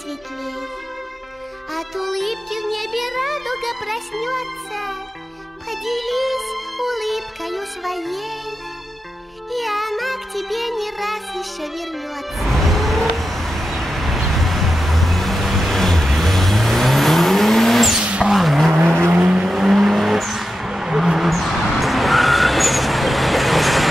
светлей. От улыбки в небе радуга проснется, Поделись улыбкою своей, И она к тебе не раз еще вернется.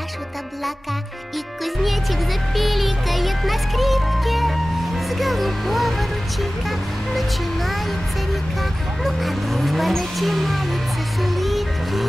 Запляшут облака И кузнечик запиликает на скрипке. С голубого ручейка начинается река Ну а дружба начинается с улыбки.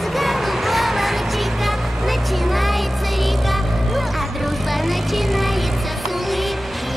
С голубого ручейка начинается река Ну а дружба начинается с улыбки.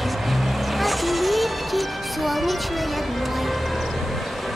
От улыбки солнечной одной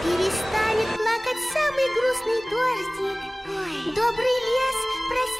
Перестанет плакать самый грустный дождик. Добрый лес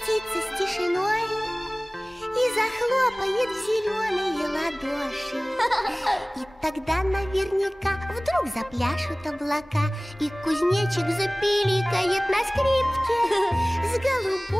простится с тишиной И захлопает в зеленые ладоши. И тогда наверняка вдруг запляшут облака И кузнечик запиликает на скрипке С ручейка